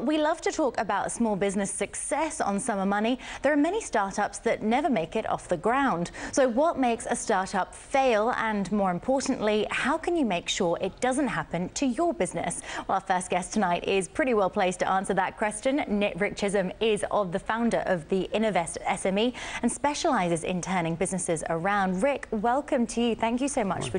We love to talk about small business success on Summer Money. There are many startups that never make it off the ground. So, what makes a startup fail? And more importantly, how can you make sure it doesn't happen to your business? Well, our first guest tonight is pretty well placed to answer that question. Rick Chisholm is of the founder of the Innovest SME and specializes in turning businesses around. Rick, welcome to you. Thank you so much for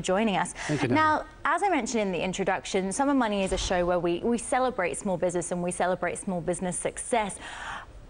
joining us. Thank you, now, as I mentioned in the introduction, Summer Money is a show where we, we celebrate small business and we celebrate small business success.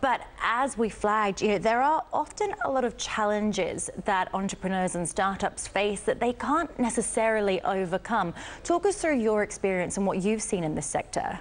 But as we flagged, you know, there are often a lot of challenges that entrepreneurs and startups face that they can't necessarily overcome. Talk us through your experience and what you've seen in this sector.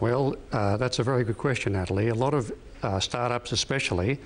Well, uh, that's a very good question, Natalie. A lot of uh, startups, especially,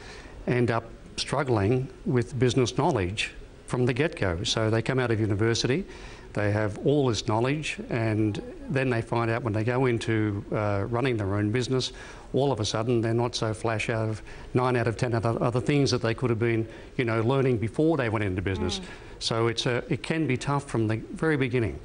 end up struggling with business knowledge from the get go. So they come out of university, they have all this knowledge, and then they find out when they go into uh, running their own business, all of a sudden they're not so flash out of nine out of ten other, other things that they could have been, you know, learning before they went into business. Mm. So it's a, it can be tough from the very beginning.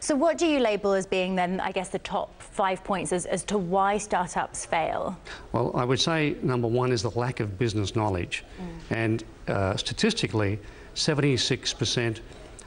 So what do you label as being then, I guess, the top five points as, as to why startups fail? Well, I would say number one is the lack of business knowledge. Mm. And uh, statistically, 76%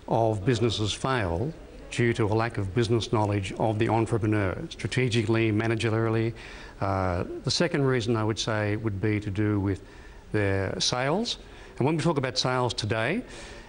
of businesses fail due to a lack of business knowledge of the entrepreneur, strategically, managerially. Uh, the second reason I would say would be to do with their sales. And when we talk about sales today,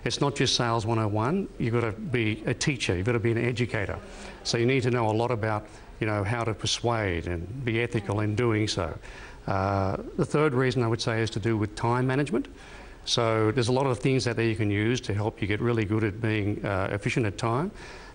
it's not just sales 101. You've got to be a teacher. You've got to be an educator. So you need to know a lot about, you know, how to persuade and be ethical in doing so. Uh, the third reason I would say is to do with time management. So there's a lot of things out there you can use to help you get really good at being uh, efficient at time.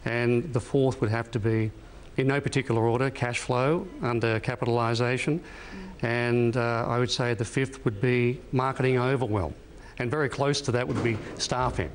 And the fourth would have to be, in no particular order, cash flow under capitalisation. And uh, I would say the fifth would be marketing overwhelm. And very close to that would be staffing.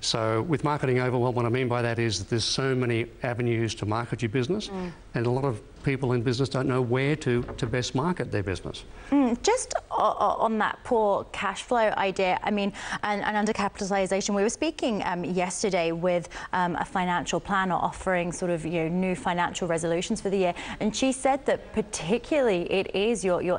So with marketing overwhelm, what I mean by that is that there's so many avenues to market your business, mm. and a lot of people in business don't know where to, to best market their business. Mm, just on that poor cash flow idea, I mean, and, and undercapitalization, we were speaking um, yesterday with um, a financial planner offering sort of you know new financial resolutions for the year, and she said that particularly it is your, your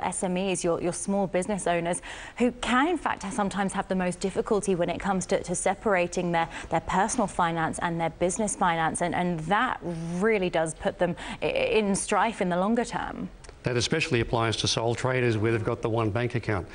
SMEs, your, your small business owners, who can in fact sometimes have the most difficulty when it comes to, to separating their, their personal finance and their business finance, and, and that really does put them in strife in the longer term. That especially applies to sole traders where they've got the one bank account.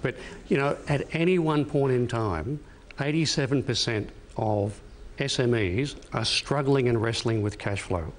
But, you know, at any one point in time, 87% of SMEs are struggling and wrestling with cash flow.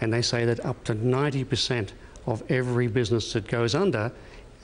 And they say that up to 90% of every business that goes under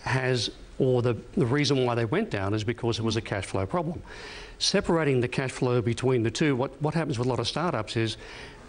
has, or the, the reason why they went down is because it was a cash flow problem. Separating the cash flow between the two, what, what happens with a lot of startups is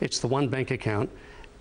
it's the one bank account,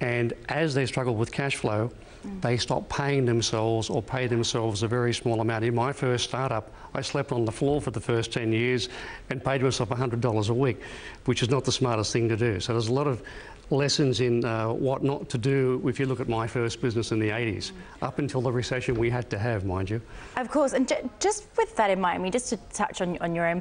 and as they struggle with cash flow, they stop paying themselves or pay themselves a very small amount. In my first startup, I slept on the floor for the first 10 years and paid myself $100 a week, which is not the smartest thing to do. So there's a lot of lessons in uh, what not to do if you look at my first business in the 80s, up until the recession we had to have, mind you. Of course, and just with that in mind, I mean, just to touch on, on your own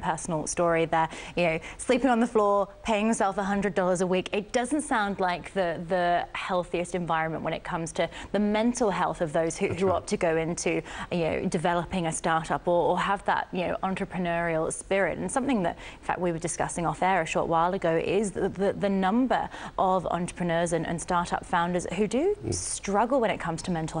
personal story there, you know, sleeping on the floor, paying yourself $100 a week, it doesn't sound like the, the healthiest environment when it comes to the mental health of those who, who right. opt to go into, you know, developing a startup or, or have that, you know, entrepreneurial spirit. And something that, in fact, we were discussing off air a short while ago is the, the, the number of entrepreneurs and, and startup founders who do mm. struggle when it comes to mental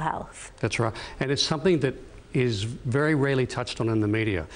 health. That's right. And it's something that is very rarely touched on in the media.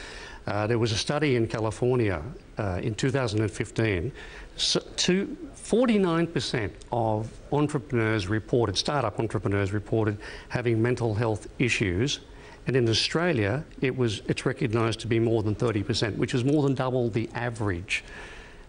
Uh, there was a study in California uh, in 2015. So 49% of entrepreneurs reported, startup entrepreneurs reported having mental health issues. And in Australia, it was, it's recognised to be more than 30%, which is more than double the average.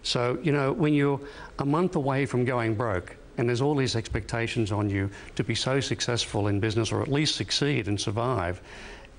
So, you know, when you're a month away from going broke and there's all these expectations on you to be so successful in business or at least succeed and survive,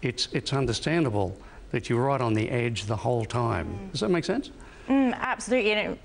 it's, it's understandable that you're right on the edge the whole time. Does that make sense? Mm, absolutely. You know,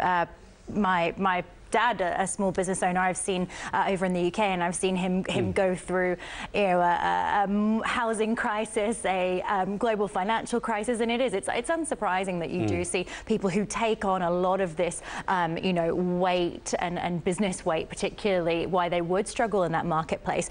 uh, my, my dad, a, a, small business owner, I've seen uh, over in the UK, and I've seen him him mm. go through, you know, a, a housing crisis, a um, global financial crisis, and it is. It's it's unsurprising that you mm. do see people who take on a lot of this, um, you know, weight and and business weight, particularly why they would struggle in that marketplace.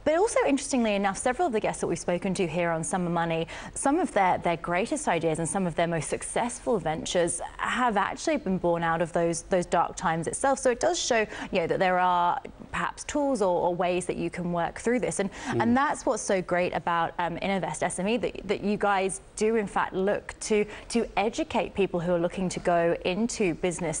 But also, interestingly enough, several of the guests that we've spoken to here on Summer Money, some of their, their greatest ideas and some of their most successful ventures have actually been born out of those those dark times itself. So it does show, you know, that there are perhaps tools or, or ways that you can work through this, and mm. and that's what's so great about um, Innovest SME that, that you guys do in fact look to to educate people who are looking to go into business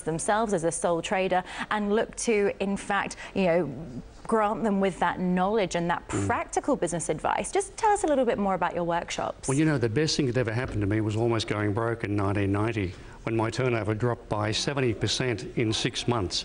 themselves as a sole trader and look to in fact, you know grant them with that knowledge and that mm. practical business advice. Just tell us a little bit more about your workshops. Well, you know, the best thing that ever happened to me was almost going broke in 1990 when my turnover dropped by 70% in six months.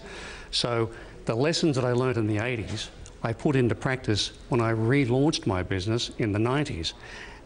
So the lessons that I learned in the 80s, I put into practice when I relaunched my business in the 90s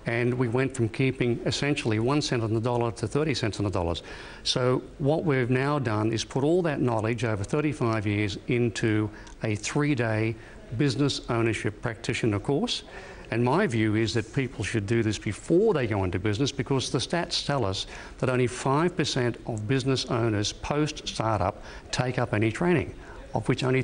and we went from keeping essentially one cent on the dollar to 30 cents on the dollars. So what we've now done is put all that knowledge over 35 years into a three-day business ownership practitioner course. And my view is that people should do this before they go into business because the stats tell us that only 5% of business owners post startup take up any training of which only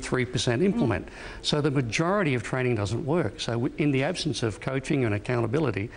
3% implement. Mm. So the majority of training doesn't work. So in the absence of coaching and accountability,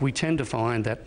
we tend to find that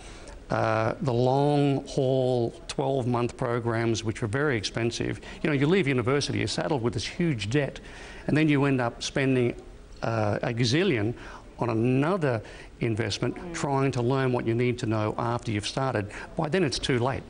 uh, the long haul 12 month programs, which are very expensive, you know, you leave university, you're saddled with this huge debt, and then you end up spending uh, a gazillion on another investment mm. trying to learn what you need to know after you've started. By then it's too late.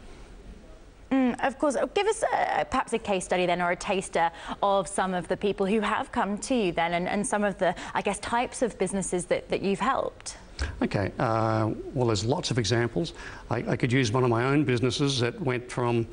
Mm, of course. Give us perhaps a case study then or a taster of some of the people who have come to you then and, and some of the, I guess, types of businesses that, that you've helped. Okay, uh, well, there's lots of examples. I, I, could use one of my own businesses that went from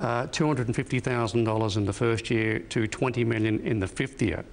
uh, $250,000 in the first year to 20 million in the fifth year.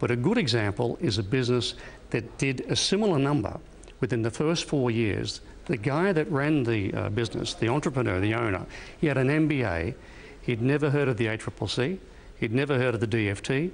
But a good example is a business that did a similar number within the first four years the guy that ran the uh, business, the entrepreneur, the owner, he had an MBA. He'd never heard of the ACCC. He'd never heard of the DFT.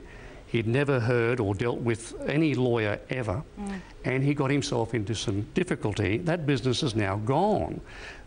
He'd never heard or dealt with any lawyer ever. Mm. And he got himself into some difficulty. That business is now gone.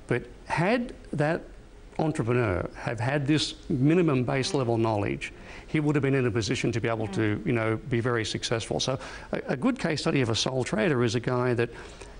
But had that entrepreneur have had this minimum base level knowledge, he would have been in a position to be able to, you know, be very successful. So a, a good case study of a sole trader is a guy that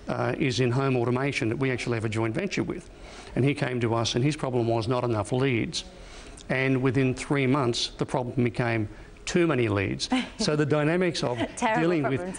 uh, is in home automation that we actually have a joint venture with. And he came to us and his problem was not enough leads. And within three months, the problem became too many leads. So the dynamics of dealing with.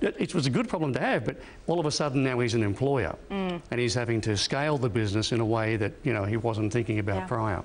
It, was a good problem to have, but all of a sudden now he's an employer mm. and he's having to scale the business in a way that you know he wasn't thinking about yeah. prior.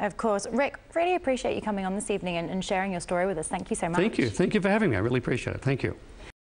Of course. Rick, really appreciate you coming on this evening and, and sharing your story with us. Thank you so much. Thank you. Thank you for having me. I really appreciate it. Thank you.